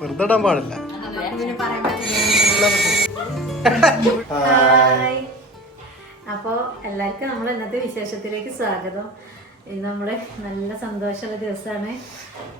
വെറുതെ ഇടാൻ പാടില്ല അപ്പോ എല്ലാവർക്കും നമ്മൾ ഇന്നത്തെ വിശേഷത്തിലേക്ക് സ്വാഗതം. ഇന്ന് നമ്മൾ നല്ല സന്തോഷമുള്ള ദിവസമാണ്.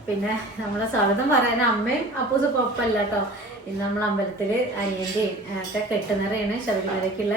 പിന്നെ നമ്മളെ സ്വാഗതം പറയാൻ അമ്മയും അപ്പൂസ് പപ്പല്ല കേട്ടോ. ഇന്ന് നമ്മൾ അമ്പലത്തിൽ അനിയന്റെയും ഒക്കെ കെട്ടുനിറയാണ് ശബരിമലക്കുള്ള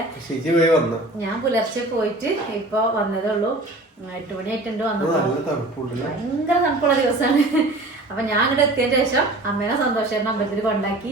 ഞാൻ പുലർച്ചെ പോയിട്ട് ഇപ്പൊ വന്നതേ ഉള്ളൂ. എട്ട് മണിയായിട്ടുണ്ട് വന്നത് ഭയങ്കര തണുപ്പുള്ള ദിവസമാണ്. അപ്പൊ ഞാൻ ഇവിടെ എത്തിയതിന് ശേഷം അമ്മേനെ സന്തോഷം അമ്പലത്തിൽ കൊണ്ടാക്കി.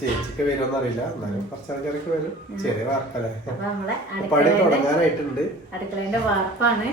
ചേച്ചിക്ക് വരുമെന്ന് അറിയില്ല. എന്നാലും വരും. ചെറിയ പണി തുടങ്ങാനായിട്ടുണ്ട്. അടുക്കളേന്റെ വാർപ്പാണ്.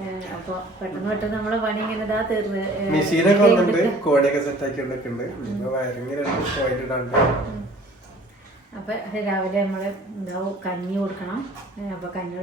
ഏഹ് അപ്പൊ പെട്ടെന്ന് പെട്ടെന്ന് നമ്മളെ പണി ഇങ്ങനെ ഇതാ തീർന്ന് ഏഹ് മെഷീനൊക്കെ വന്നിട്ടുണ്ട്. കോടിയൊക്കെ സെറ്റ് ആക്കി ഉണ്ട് ഇപ്പൊ വയറിങ് രണ്ട് പോയിന്റ് ഇടാണ്ട് അപ്പൊ രാവിലെ നമ്മൾ എന്താ കഞ്ഞി കൊടുക്കണം. അപ്പൊ കഞ്ഞി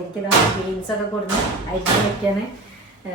എനിക്ക് ഇതാ ബീൻസ് ഒക്കെ കൊടുന്ന് അരിഞ്ഞ് വെക്കാണ്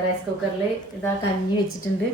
റൈസ് കുക്കറിൽ ഇതാ കഞ്ഞി വെച്ചിട്ടുണ്ട്.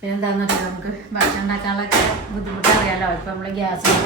പിന്നെ എന്താണെന്ന് വെച്ചാൽ നമുക്ക് ഭക്ഷണം ഉണ്ടാക്കാനുള്ളൊക്കെ ബുദ്ധിമുട്ട് അറിയാമല്ലോ ഇപ്പം നമ്മൾ ഗ്യാസിൽ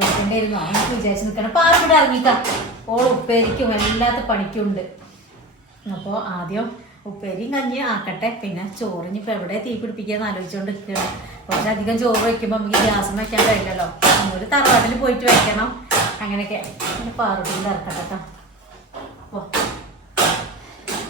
വെക്കേണ്ടി ഇരുന്നോ നമുക്ക് വിചാരിച്ച് നിൽക്കണം അപ്പോൾ ആരും കൂടെ ഇറങ്ങിക്കാം ഓൾ ഉപ്പേരിക്കും എല്ലാത്ത പണിക്കും ഉണ്ട് അപ്പോൾ ആദ്യം ഉപ്പേരിയും കഞ്ഞി ആക്കട്ടെ. പിന്നെ ചോറിന് ഇപ്പം എവിടെ തീ പിടിപ്പിക്കാന്ന് ആലോചിച്ചുകൊണ്ട് നിൽക്കുകയാണ് കുറച്ചധികം ചോറ് വയ്ക്കുമ്പോൾ നമുക്ക് ഗ്യാസ് വയ്ക്കാൻ കഴിയില്ലല്ലോ. ഒരു തറവാട്ടിൽ പോയിട്ട് വയ്ക്കണം. അങ്ങനെയൊക്കെ. പിന്നെ പാറുട്ടിന്റെ ഇറക്കട്ടെ കേട്ടോ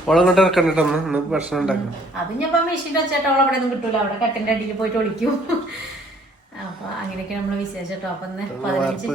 ഓളങ്ങോട്ട് ഇറക്കണ്ടിട്ട് ഒന്ന് ഇന്ന് ഭക്ഷണം ഉണ്ടാക്കണം അത് ഞാൻ മെഷീന്റെ വെച്ചിട്ട് അവൾ അവിടെ ഒന്നും കിട്ടൂല. അവിടെ കട്ടിന്റെ അടിയിൽ പോയിട്ട് ഒളിക്കും അപ്പൊ അങ്ങനെയൊക്കെ നമ്മൾ വിശേഷിട്ടോ അപ്പം ഇന്ന് പതിനഞ്ച്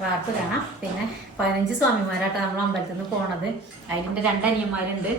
വാർപ്പ് കാണാം. പിന്നെ പതിനഞ്ച് സ്വാമിമാരാട്ടോ നമ്മൾ അമ്പലത്തിൽ നിന്ന് പോണത്. അതിന്റെ രണ്ട് അനിയന്മാരുണ്ട്.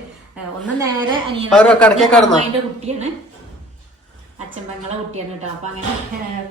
ഒന്ന് നേരെ? അനിയന്റെ കുട്ടിയാണ്. അച്ഛമ്പങ്ങളെ കുട്ടിയാണ് കേട്ടോ അപ്പൊ അങ്ങനെ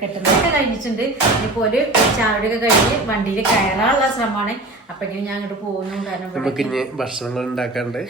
കെട്ടുന്നതൊക്കെ കഴിഞ്ഞിട്ടുണ്ട്. ഇനിയിപ്പോ ഒരു ചാവടിയൊക്കെ കഴിഞ്ഞ് വണ്ടിയിൽ കയറാനുള്ള ശ്രമമാണ്. അപ്പോഴേക്കും ഞാൻ അങ്ങോട്ട് പോകുന്നു. കാരണം ഇവിടെ നമുക്ക് ഇനി ഭക്ഷണങ്ങൾ ഉണ്ടാക്കാണ്ട്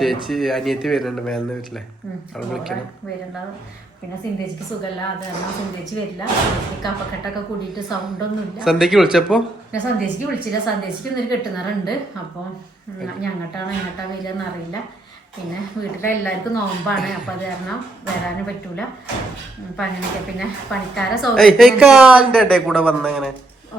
ചേച്ചി അനിയത്തി വരുന്നുണ്ട് മേലെന്ന് വീട്ടിലെ. വരുന്നുണ്ടാവും. പിന്നെ സന്ദേശിക്ക് സുഖമല്ല. അത് കാരണം സിന്തേച്ചി വരില്ല. ഈ കഫക്കെട്ടൊക്കെ കൂടിയിട്ട് സൗണ്ട് ഒന്നും ഇല്ല. സന്ധ്യക്ക് വിളിച്ചപ്പോ? ഞാൻ സന്ദേശിക്ക് വിളിച്ചില്ല. സന്ദേശിക്ക് ഇന്നൊരു കെട്ടുന്നറുണ്ട് അപ്പോൾ ഞങ്ങട്ടാണോ എങ്ങോട്ടാണ് വരില്ലെന്ന് അറിയില്ല പിന്നെ വീട്ടിലെ എല്ലാവർക്കും നോമ്പാണ് അപ്പം അത് കാരണം വരാനും പറ്റൂല. അപ്പം അങ്ങനെയൊക്കെ പിന്നെ പണിക്കാരെ സൗകര്യം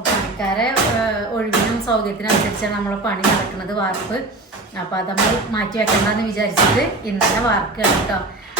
പണിക്കാരെ ഒഴിവിനും സൗകര്യത്തിനനുസരിച്ചാണ് നമ്മളെ പണി നടക്കുന്നത് വാർപ്പ്. അപ്പം അത് നമ്മൾ മാറ്റി വെക്കണ്ടെന്ന് വിചാരിച്ചിട്ട് ഇന്നലെ വാർക്ക് കേട്ടോ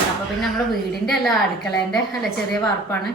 അപ്പോൾ പിന്നെ നമ്മുടെ വീടിന്റെ അല്ല അടുക്കളേന്റെ അല്ല ചെറിയ വാർപ്പാണ്.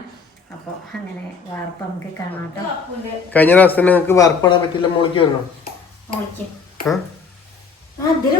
അപ്പോൾ അങ്ങനെ വാർപ്പ് നമുക്ക് കാണാം കേട്ടോ കഴിഞ്ഞ പ്രാവശ്യം നിങ്ങൾക്ക് വാർപ്പ് കാണാൻ പറ്റില്ല മോളിക്ക് വരണോ? മോളിക്ക്. അതിൽ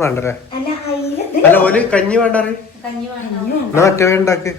വേണ്ടല്ലേ? അല്ല അല്ല ഒരു കഞ്ഞി വേണ്ടറി കഞ്ഞി വേണം എന്നാ മറ്റേ വേണ്ടാക്ക്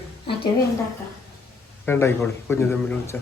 വേണ്ടായിക്കോളി കുഞ്ഞു തമ്മിൽ വിളിച്ച.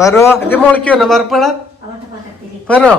പറോ എന്റെ മോളിക്ക് വരണോ മറപ്പടാ? പറഞ്ഞോ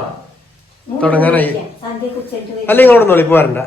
തുടങ്ങാനായി. വരും. ഇങ്ങോട്ട് നോളി പോരണ്ട.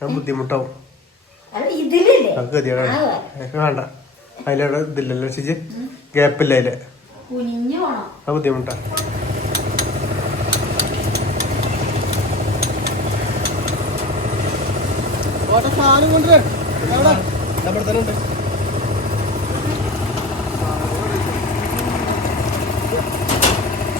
ഞാൻ ബുദ്ധിമുട്ടാവും. അത് ഇതിലല്ലേ? അത് ഗതിയാണ് വേണ്ട. അതിലവിടെ ഇതില്ലല്ലോ ചേച്ചി. ഗ്യാപ്പില്ല അതിൽ കുനിഞ്ഞു പോണം. അത് ബുദ്ധിമുട്ടാ.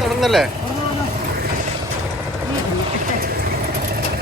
തുടങ്ങല്ലേ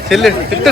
ചെല്ല് ഇട്ട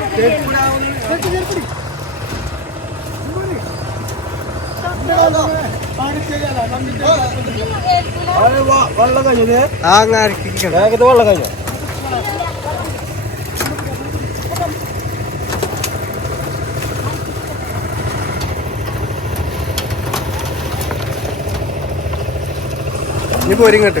ഇനി പോരിങ്ങോട്ട്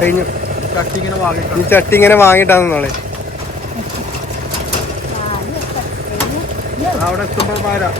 കഴിഞ്ഞു. ഈ ചട്ടി ഇങ്ങനെ വാങ്ങിട്ടാണ് നാളെ അവിടെ എത്തുമ്പോൾ പാരാ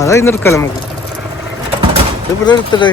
അതാ ഇന്ന് എടുക്കാം നമുക്ക്. ഇവിടെ എടുത്തിട്ടേ.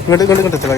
ഇങ്ങോട്ട് ഇങ്ങോട്ട് ഇങ്ങോട്ട് എത്തടാ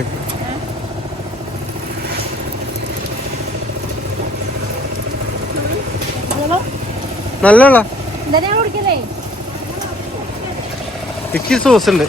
ടിക്കി സോസ് ഉണ്ട്.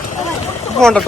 പോണ്ടോ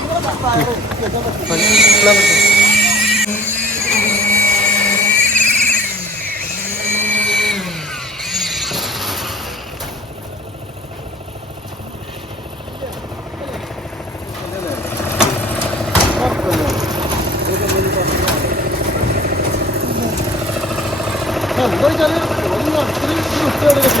എന്താ വെച്ചാൽ ഒന്ന് അത്രയും ഇഷ്ടമാണ്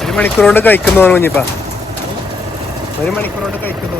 ഒരു മണിക്കൂർ കൊണ്ട് കഴിക്കുന്നു കുഞ്ഞിപ്പ. ഒരു മണിക്കൂർ കൊണ്ട് കഴിക്കുന്നു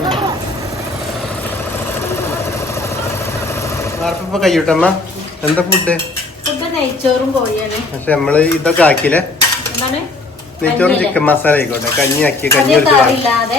കയ്യൂട്ടമ്മ എന്താ ഫുഡ് ഫുഡ് നെയ്ച്ചോറും കോഴിയാണ്. പക്ഷെ നമ്മൾ ഇതൊക്കെ ആക്കിയില്ലേ? എന്താണ്? നെയ്ച്ചോറും ചിക്കൻ മസാല ആയിക്കോട്ടെ. കഞ്ഞി ആക്കി കഞ്ഞി കറിയില്ലാതെ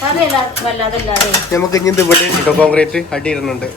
കറി വല്ലാതെ ഇല്ലാതെ നമുക്ക് ഇനി ഇവിടെ കോൺക്രീറ്റ് അടി ഇടുന്നുണ്ട്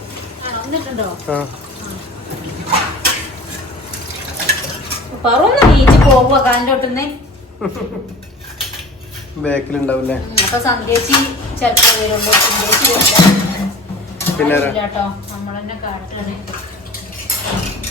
ആ. പറന്ന് നീച്ച് പോവുക കാലിലോട്ടുന്നേ ബാക്കിലുണ്ടാവില്ലേ? അപ്പൊ സന്ധ്യേച്ചി ചിലപ്പോ വരുമ്പോ സന്ധ്യേച്ചി പിന്നെ ആരാ? കേട്ടോ നമ്മളെന്നെ കാട്ടാണ്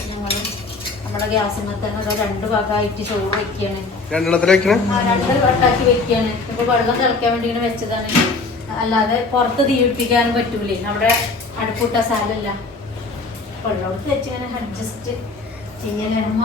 ഞങ്ങൾ നമ്മളെ ഗ്യാസിന്മേ തന്നെ ഇതാ രണ്ട് ഭാഗമായിട്ട് ചോറ് വെക്കാണ്. രണ്ട് വട്ടാക്കി വെക്കാണ്. ഇപ്പൊ വെള്ളം തിളക്കാൻ വേണ്ടി ഇങ്ങനെ വെച്ചതാണ്. അല്ലാതെ പുറത്ത് തീ പിടിപ്പിക്കാനും പറ്റൂലേ. നമ്മുടെ അടുപ്പൂട്ട സ്ഥലമില്ല. വെള്ളമെടുത്ത് വെച്ചിങ്ങനെ അഡ്ജസ്റ്റ് ചെയ്യലമ്മ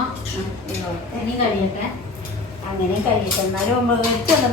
ഇനി കഴിയട്ടെ അങ്ങനെ കഴിയട്ടെ എന്നാലും ഓലക്കത്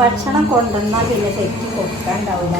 ഭക്ഷണം കൊണ്ടുവന്നാൽ പിന്നെ തെറ്റി കൊടുക്കാണ്ടാവില്ല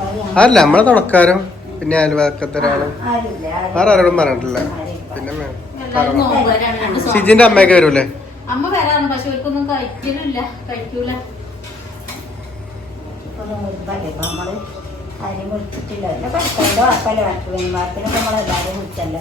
കഴിയില്ല അപ്പൊ അത് അല്ല നമ്മളെ തുടക്കാരും? പിന്നെ അയൽവക്കത്തൊരാളും? വേറെ ആരോടും പറഞ്ഞിട്ടില്ല. പിന്നെ സിജിന്റെ അമ്മയൊക്കെ വരൂലേ അമ്മ വരാറുണ്ട് പക്ഷെ ഇവർക്കൊന്നും കഴിക്കലില്ല. കഴിക്കൂല. ആരെയും വിളിച്ചിട്ടില്ല. പിന്നെ പഠിക്കാന്റെ വാർപ്പല്ലേ? വാർപ്പിന് വാർപ്പിനൊക്കെ നമ്മളെല്ലാവരെയും വിളിച്ചല്ലോ?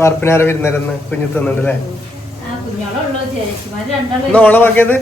വാർപ്പിനാരെ വരുന്നേരെന്ന്? കുഞ്ഞു തന്നിട്ടല്ലേ? ഓളെ വാക്കിയത്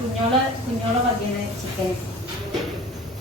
കുഞ്ഞോളെ കുഞ്ഞോളെ വകയത് ചിക്കൻ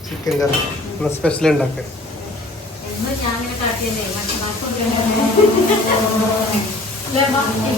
ചിക്കൻ കറി നമ്മൾ സ്പെഷ്യൽ ഉണ്ടാക്കുക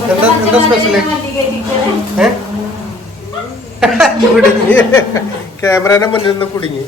എന്താ- എന്താ special? ഏ? കുടുങ്ങി. ക്യാമറയുടെ മുന്നിൽ നിന്ന് കുടുങ്ങി.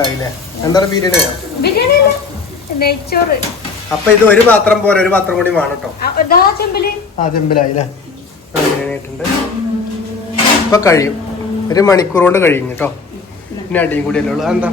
ആയില്ലേ എന്താണ് ബിരിയാണിയോ ബിരിയാണി അല്ല, നെയ്ച്ചോറ്. അപ്പൊ ഇത് ഒരു പാത്രം പോലെ ഒരു പാത്രം കൂടി വേണം കേട്ടോ ആ ചെമ്പിലായില്ലേ? ബിരിയാണി ആയിട്ടുണ്ട്. ഇപ്പൊ കഴിയും. ഒരു മണിക്കൂർ കൊണ്ട് കഴിയും കേട്ടോ പിന്നെ അടിയും കൂടി അല്ലേ ഉള്ളൂ എന്താ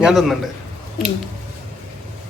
ഞാൻ തിന്നുണ്ട്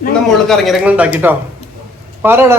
എന്നാ മുകളിൽ കറങ്ങിരങ്ങൾ ഉണ്ടാക്കിട്ടോ. പാറടാ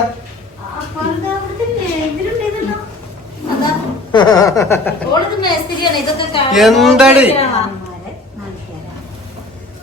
എന്താടി?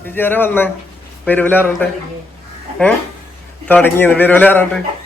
ചേച്ചി ആരാ വന്നേ? പെരുവിലാറുണ്ട് ഏ? തുടങ്ങിയത് വരുവിലാറുണ്ട് അത്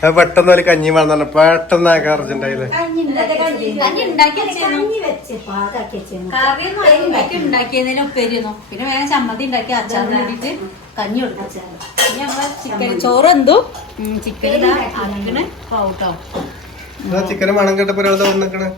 പെട്ടെന്ന് ഒരു കഞ്ഞി വേണം പെട്ടെന്ന് ആക്കാൻ അർജന്റായില്ലേ ഉണ്ടാക്കിയതിന് ഉപ്പേരിയൊന്നും പിന്നെ ചമ്മന്തി ഉണ്ടാക്കി അച്ചാറിന് വേണ്ടിട്ട് കഞ്ഞി കൊടുക്കും. ചിക്കൻ ചോറ് എന്തു? ചിക്കൻ അങ്ങനെ പോട്ടോ ചിക്കന് മണം കേട്ടപ്പോ ഒരാൾ വന്നിക്കണ്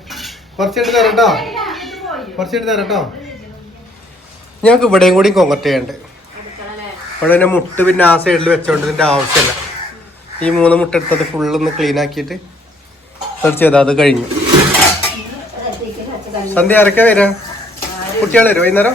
കുറച്ചെടുത്ത് തരട്ടോ കുറച്ചെടുത്ത് തരട്ടോ ഞങ്ങൾക്ക് ഇവിടെയും കൂടി കൊങ്ങട്ടയുണ്ട് ഇവിടെ പിന്നെ മുട്ട് പിന്നെ ആ സൈഡിൽ വെച്ചോണ്ടതിന്റെ ആവശ്യമില്ല. ഈ മൂന്ന് മുട്ട എടുത്തത് ഫുള്ളൊന്ന് ക്ലീൻ ആക്കിയിട്ട് സെർച്ച് ചെയ്താൽ അത് കഴിഞ്ഞു. സന്ധ്യ ആരൊക്കെ വരാ? കുട്ടികൾ വരും വൈകുന്നേരം?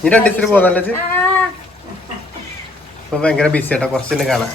നീ രണ്ടിച്ചിട്ട് ദിവസത്തിന് പോന്നല്ലേ ഇജ്ജ്? ഇപ്പൊ ഭയങ്കര ബിസി ആട്ടോ കുറച്ചിട്ട് കാണാം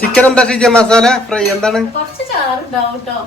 ചിക്കൻ എന്താ ഷിജ മസാല ഫ്രൈ എന്താണ്? കുറച്ച് ചാറ് ഉണ്ടാവും കേട്ടോ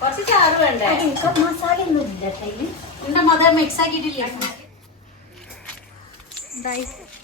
കുറച്ച് ചാറ് വേണ്ടേ? എനിക്ക് മസാല ഒന്നും ഇല്ല മിക്സ് ആക്കിയിട്ടില്ല?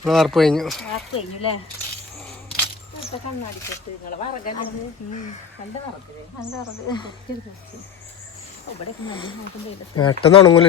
വാർപ്പ് കഴിഞ്ഞു. വാക്ക് കഴിഞ്ഞു അല്ലേ? പെട്ടെന്ന് ഉണങ്ങൂല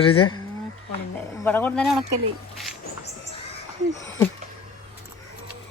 ഇവിടെ കൊണ്ടുതന്നെ ഉണക്കല്ലേ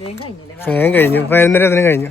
വേഗം കഴിഞ്ഞു. പതിനൊന്നര കഴിഞ്ഞു.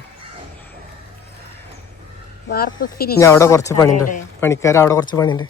വാർപ്പ് ഇനി അവിടെ കുറച്ച് പണിയുണ്ട്. പണിക്കാർ അവിടെ കുറച്ച് പണിയുണ്ട്.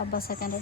അബ്ബാസക്കാന്റെ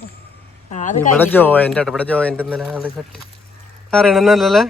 ഇവിടെ ജോയിന്റ് ഇവിടെ ജോയിന്റ് ഇന്നലെ അത് കട്ടി. അറിയണല്ലേ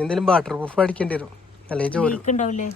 എന്തെങ്കിലും വാട്ടർ പ്രൂഫ് അടിക്കേണ്ടി വരും. അല്ലെങ്കിൽ ചോരും ഉണ്ടാവില്ലേ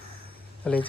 അല്ലെങ്കിൽ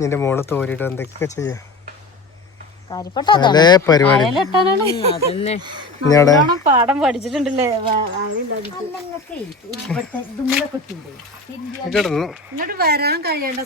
നിന്റെ മോൾ തോരിയിട്ട് എന്തൊക്കെ ചെയ്യാ? പല പരിപാടി. പാഠം പഠിച്ചിട്ടുണ്ടല്ലേ വരാൻ കഴിയണ്ട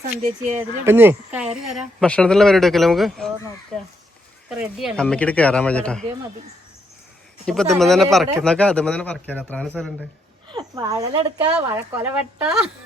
ഭക്ഷണത്തിലുള്ള പരിപാടി വെക്കല്ലേ നമുക്ക്? നോക്ക. റെഡിയാണ് കേറാൻ വേണ്ടിട്ടാ ഇപ്പൊ ഇതുമ്പോ തന്നെ പറിക്കുന്നൊക്കെ അതുമ്പോ തന്നെ പറിക്കാൻ എത്ര സ്ഥലമുണ്ട്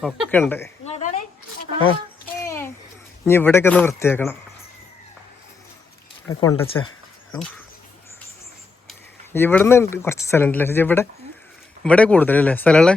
ഒക്കെ ഉണ്ട്. ഇനി ഇവിടെ ഇനി ഇവിടെയൊക്കെ ഒന്ന് വൃത്തിയാക്കണം. ഇവിടെ കൊണ്ടച്ച ഇവിടുന്ന് കുറച്ച് സ്ഥലം ഇവിടെ ഇവിടെ കൂടുതലല്ലേ? സ്ഥലങ്ങൾ?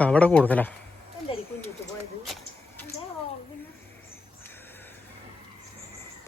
ആ അവിടെ കൂടുതലാ.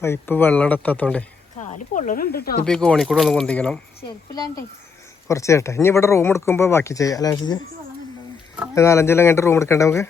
പൈപ്പ് വെള്ളം എത്താത്തോണ്ടേ ഇപ്പൊ ഈ കോണിക്കൂടെ ഒന്ന് പൊന്തിക്കണം. ചെരുപ്പില്ലാണ്ടേ കുറച്ച് കേട്ടെ. ഇനി ഇവിടെ റൂം എടുക്കുമ്പോ ബാക്കി ചെയ്യാം. അല്ലേ ഒരു നാലഞ്ചെല്ലാം കഴിഞ്ഞിട്ട് റൂം എടുക്കണ്ടേ നമുക്ക്?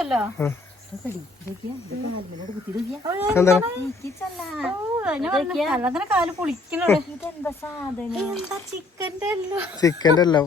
അല്ലോ ചിക്കന്റെ എല്ലാം?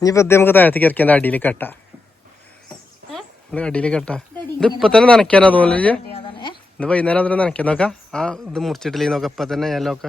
ഇനി വെറുതെ നമുക്ക് താഴത്തേക്ക് ഇറക്കിയാൽ അടിയിൽ കെട്ട. അടിയിൽ കേട്ടാ. ഇത് ഇപ്പൊ തന്നെ നനയ്ക്കാനാ തോന്നില്ല ഇത് വൈകുന്നേരം അതിനെ നനയ്ക്കാൻ നോക്കാം. ആ ഇത് മുറിച്ചിട്ടില്ലേ? നോക്ക. ഇപ്പൊ തന്നെ ഞാൻ നോക്ക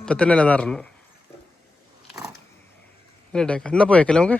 ഇപ്പൊ തന്നെ അല്ല നിറഞ്ഞു. റെഡിയാക്കാം എന്നാ പോയേക്കല്ലേ നമുക്ക്?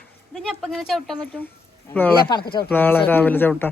നാളെ. നാളെ രാവിലെ ചവിട്ടാ.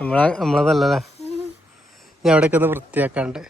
നമ്മളാ നമ്മളതല്ലേ ഞാൻ അവിടെയൊക്കെ ഒന്ന് വൃത്തിയാക്കാണ്ട്.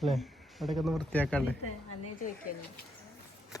അല്ലേ? അവിടെയൊക്കെ ഒന്ന് വൃത്തിയാക്കാണ്ട്.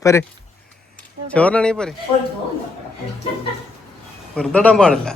പോരെ ചോറിനാണെങ്കിൽ പോരെ. വെറുതെ ഇടാൻ പാടില്ല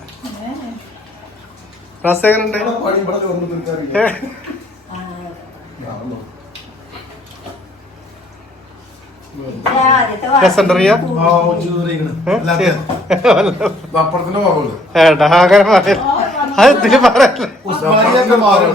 ഉസ്മാനിയൊക്കെ മാറി?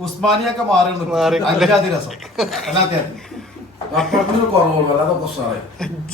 ഉസ്മാനിയൊക്കെ മാറി. അല്ലാതെ രസം അല്ലാതെ അപ്പുറത്തിന് കുറവുള്ളൂ അല്ലാതെ പ്രശ്നമായി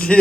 ജി.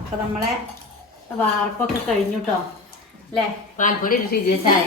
അപ്പൊ നമ്മളെ വാർപ്പൊക്കെ കഴിഞ്ഞു കേട്ടോ അല്ലേ? പാൽപ്പൊടി ചായ.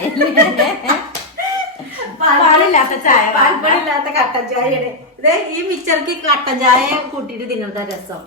പാലില്ലാത്ത ചായ. പാൽപ്പൊടിയില്ലാത്ത കട്ടൻ ചായയുടെ ഇത് ഈ മിച്ചർക്ക് കട്ടൻ ചായ കൂട്ടിയിട്ട് തിന്നുന്ന രസം.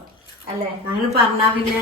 അല്ലേ? അങ്ങനെ പറഞ്ഞാ പിന്നെ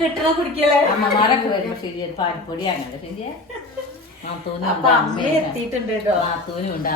കിട്ടണ കുടിക്കലേ അമ്മമാരൊക്കെ വരും. ശരിയാ പാൽപ്പൊടി അങ്ങനെ ശരിയാ.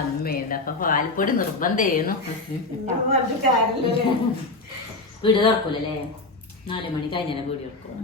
അമ്മയുണ്ട്. അപ്പൊ പാൽപ്പൊടി നിർബന്ധമായിരുന്നു വീട് തുറക്കൂലല്ലേ? നാല് മണി കഴിഞ്ഞാൽ വീട് തുറക്കും.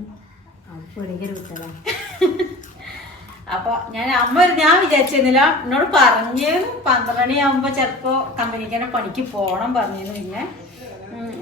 അപ്പൊ ഞാൻ അമ്മ ഞാൻ വിചാരിച്ചിരുന്നില്ല എന്നോട് പറഞ്ഞു പന്ത്രണ്ട് മണിയാകുമ്പോ ചെലപ്പോ കമ്പനിക്കന്നെ പണിക്ക് പോണം പറഞ്ഞിരുന്നു പിന്നെ.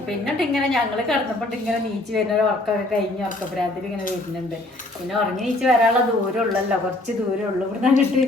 പിന്നിട്ട് ഇങ്ങനെ ഞങ്ങൾ കിടന്നപ്പോട്ട് ഇങ്ങനെ നീച്ച് വരുന്ന ഉറക്കമൊക്കെ കഴിഞ്ഞ് ഉറക്കപ്രാന്തിൽ ഇങ്ങനെ വരുന്നുണ്ട്. പിന്നെ ഉറങ്ങി നീച്ച് വരാനുള്ള ദൂരം ഉള്ളല്ലോ കുറച്ച് ദൂരം ഉള്ളു ഇവിടെ കണ്ടിട്ട്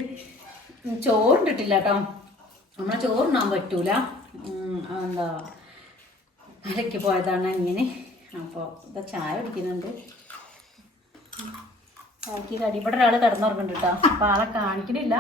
ചോറുണ്ടിട്ടില്ല കേട്ടോ നമ്മളെ ചോറുണ്ണാൻ പറ്റൂല. എന്താ അരയ്ക്ക് പോയതാണ് ഇങ്ങനെ അപ്പോൾ ഇതാ ചായ കുടിക്കുന്നുണ്ട്. ബാക്കി കടി. ഒരാൾ കിടന്നുറങ്ങുന്നുണ്ട് കേട്ടോ. അപ്പം ആളെ കാണിക്കണില്ല.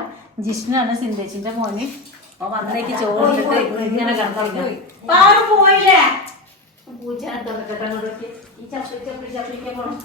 ജിഷ്ണാണ് സിന്തേച്ചിന്റെ മോന്. അപ്പോൾ വന്നേക്ക് ചോറിട്ടിട്ട് ഇങ്ങനെ കിടന്നുറങ്ങും പോയില്ലേ? ഈ പോണം.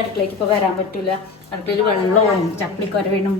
അടുക്കളയ്ക്ക് ഇപ്പൊ വരാൻ പറ്റൂല. അടുക്കളയിൽ വെള്ളവും ചപ്പിളിക്കൊരവീണും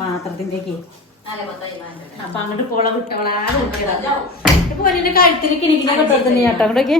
പാത്രത്തിന്റെയൊക്കെ. അപ്പൊ അങ്ങോട്ട് പോള ഇപ്പൊ എന്റെ കഴുത്തിന് കിണിക്കിനെ കൊണ്ടുവരുന്ന കേട്ടോ. അങ്ങോട്ടേക്ക്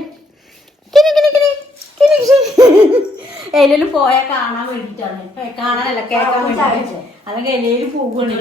എലിയിലും പോയാൽ കാണാൻ വേണ്ടിട്ടാണ്. കാണാനല്ല കേൾക്കാൻ വേണ്ടിട്ട്. അല്ലെങ്കിൽ എലയിൽ പോകുകയാണ്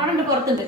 അവിടെ പുറത്തുണ്ട്.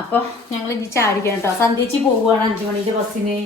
അപ്പൊ ഞങ്ങൾ ഇനി ചാടിക്കണം കേട്ടോ സന്ധ്യച്ചി പോവുകയാണ് അഞ്ചു മണിന്റെ ബസ്സിന്.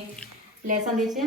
അല്ലേ സന്ധ്യച്ച്?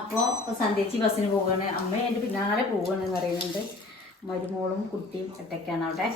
അപ്പൊ അപ്പോൾ സന്ധ്യച്ചി ബസ്സിന് പോവുകയാണ്. അമ്മ എന്റെ പിന്നാലെ പോവുകയാണ് എന്ന് പറയുന്നുണ്ട്. മരുമോളും കുട്ടിയും ഒറ്റയ്ക്കാണ് അവിടെ.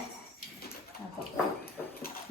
അപ്പോൾ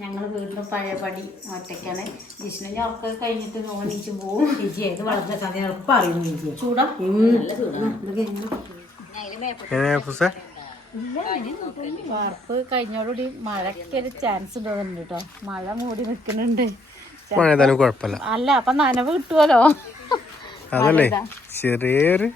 ഞങ്ങൾ വീടിന്റെ പഴയപടി ഒറ്റയ്ക്കാണ് ജിഷ്ണു ഞാൻ ഒക്കെ കഴിഞ്ഞിട്ട് നോക്കിച്ച് പോവും. ചേച്ചി ഏത് വളർന്ന കഥ എളുപ്പം അറിയുന്നു രുചി ചൂടാ. നല്ല ചൂടാ. വാർപ്പ് കഴിഞ്ഞോടുകൂടി മഴയ്ക്ക് ഒരു ചാൻസ് തോന്നുന്നുണ്ട് കേട്ടോ മഴ മൂടി നിൽക്കുന്നുണ്ട്. കുഴപ്പമില്ല. അല്ല അപ്പൊ നനവ് കിട്ടുമല്ലോ അതല്ലേ? ചെറിയൊരു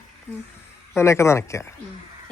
നനക്ക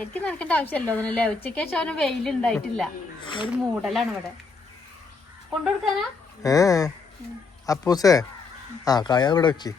എനിക്ക് നനക്കേണ്ട ആവശ്യമല്ലോ. തോന്നുന്നില്ലേ ഉച്ചയ്ക്ക് ശേഷം വെയിലുണ്ടായിട്ടില്ല. ഒരു മൂടലാണ് ഇവിടെ. അപ്പൂസേ. ആ കായ ഇവിടെ വെക്ക്.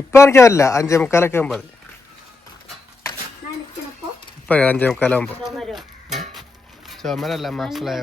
ഇപ്പൊ നനയ്ക്കാവില്ല അഞ്ചേ മുക്കാലൊക്കെ ആകുമ്പോ മതി ഇപ്പൊ അഞ്ചേ മുക്കാലാകുമ്പോ ചുമരല്ല മനസ്സിലായ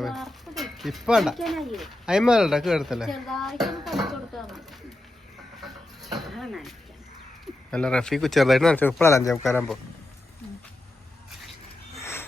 ഇപ്പൊ വേണ്ട. അയിമല്ല കേടത്തല്ലേ അല്ല റഫീഖ് ചെറുതായിട്ട് നനച്ചു. ഇപ്പോഴല്ല അഞ്ചേ മുക്കാലാകുമ്പോ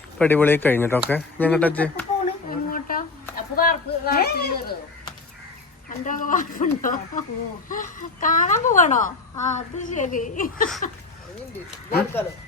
ഇപ്പൊ അടിപൊളി കഴിഞ്ഞിട്ടൊക്കെ ഞങ്ങളുടെ എന്റെ വാർപ്പുണ്ടോ കാണാൻ പോവാണോ? ആ അത് ശരി.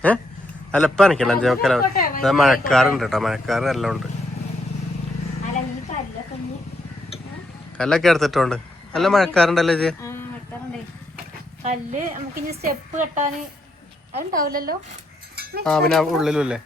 ഏ? അല്ല ഇപ്പൊ എനിക്കല്ല അഞ്ചേ മുക്കാല മഴക്കാറുണ്ട് കേട്ടോ മഴക്കാറ് എല്ലാം ഉണ്ട് കല്ലൊക്കെ എടുത്തിട്ടുണ്ട്. നല്ല മഴക്കാറുണ്ടല്ലോ വെട്ടാറുണ്ടേ കല്ല് നമുക്ക് ഇനി സ്റ്റെപ്പ് കെട്ടാന് അതുണ്ടാവില്ലല്ലോ? ആ പിന്നെ ഉള്ളിലും അല്ലേ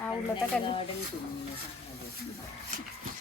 ആ ഉള്ളത്തെ കല്ല്.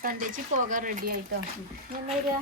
സന്ധ്യച്ച് പോകാൻ റെഡി ആയിട്ടോ. ഇനി എന്നാ വരിക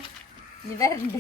ഇനി വരണ്ട്.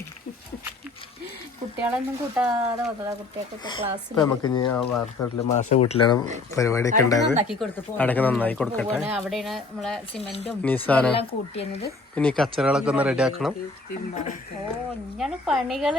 കുട്ടികളൊന്നും കൂട്ടാതെ വന്നതാ. കുട്ടികൾക്കൊക്കെ ക്ലാസ് നമുക്ക് ഇനി ആ വാർത്തട്ടിൽ മാഷ വീട്ടിലാണ് പരിപാടിയൊക്കെ ഉണ്ടായത് അടക്ക നന്നായി കൊടുക്കട്ടെ. അവിടെയാണ് നമ്മളെ സിമെന്റും എല്ലാം കൂട്ടിയത്. പിന്നെ ഈ കച്ചറകളൊക്കെ ഒന്ന് റെഡി ആക്കണം. ഓ ഇഞ്ഞാണ് പണികൾ.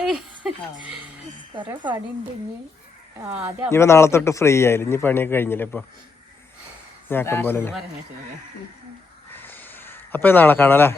കൊറേ പണി ഉണ്ട് ഇനി ഇനിയിപ്പോ നാളെ തൊട്ട് ഫ്രീ ആയില്ല? ഇനി പണിയൊക്കെ കഴിഞ്ഞില്ലേ ഇപ്പൊ? ഞാക്കം പോലെ അല്ലേ അപ്പൊ നാളെ കാണാം അല്ലേ?